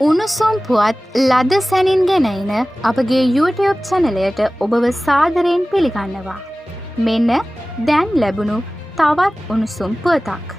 උණුසුම් පුවත් ලද සැනින් ගෙනයින අපගේ YouTube චනලයට ඔබව සාදරයෙන් පිළිගන්නවා. මෙන්න දැන් ලැබුණු තවත් උණුසුම් පුවතක්.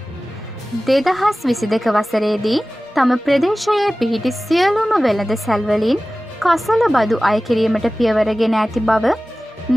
දෙදහස් විසි දෙක වසරේදී තම ප්‍රදේශයේ පිහිටි සියලුම වෙළඳ සැල්වලින් කසල බදු අයකිරීමට පියවරගෙන ඇති බව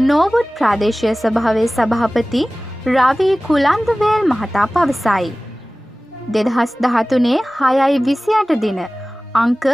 නෝවුඩ් ප්‍රාදේශය සභාවේ සභහපති රවී කුලන්දවේල් මහතා පවසයි. දෙදහස් දහතුනේ හයයි විසියට දින අංක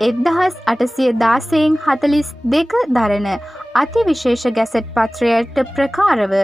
එද්දහස් අටසිය දාසයෙන් හතලිස් දෙක දරන අතිවිශේෂ ගැසට් පත්‍රයට ප්‍රකාරව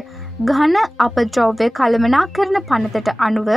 ගහන අප ද්‍රෝව්‍ය කළමනා කරන පනතට අනුව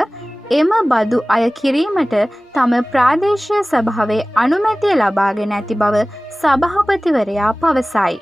එම බදු අය කිරීමට තම ප්‍රාදේශය සභාවේ අනුමැතිය ලබාගෙන ඇති බව සභහපතිවරයා පවසයි.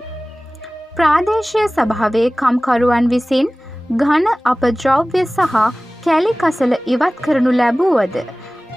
ප්‍රාදේශය සභාවේ කම්කරුවන් විසින් ගහන අප ද්‍රව්‍ය සහ කැලි කසල ඉවත් කරනු ලැබූවද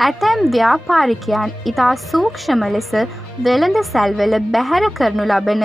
ඇතැම් ව්‍යාපාරිකයන් ඉතා සූක්ෂම ලෙස වෙළඳ සැල්වල බැහැර කරනු ලබන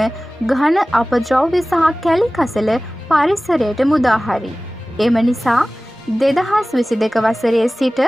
ගහන අපද්‍රව්‍ය සහ කැලි කසල පරිසරයට මුදාහරි. එම නිසා දෙදහස් විසි දෙක වසරේ සිට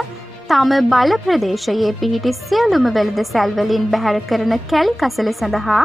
තම බල ප්‍රදේශයේ පිහිටි සියලුම වෙළද සැල්වලින් බැහැර කරන කැලි කසල සඳහා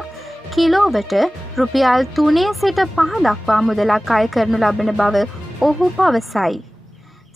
කිලෝවට රුපියල් තුනේ සිට පහ දක්වා මුදලක් අය කරනු ලබන බව ඔහු පවසයි.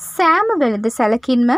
සෑම වෙළද සැලකින්ම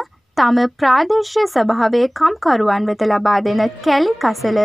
තම ප්‍රාදේශය සභාවේ කම්කරුවන් වෙත ලබා දෙන කැලි කසල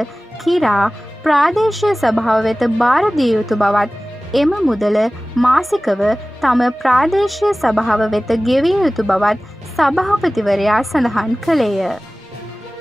කිරා ප්‍රාදේශය සභාව වෙත භාරදිය යුතු බවත් එම මුදල මාසිකව තම ප්‍රාදේශය සභාව වෙත ගෙවිය යුතු බවත් සභාපතිවරයා සඳහන් කළේය.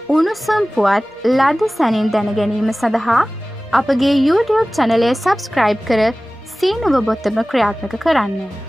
උණුසුම් පුවත් ලද සැනින් දැනගැනීම සඳහා අපගේ YouTube චනලය සබස්ක්‍රයිබ් කර සීනුව බොත්තම ක්‍රියාත්මක කරන්න.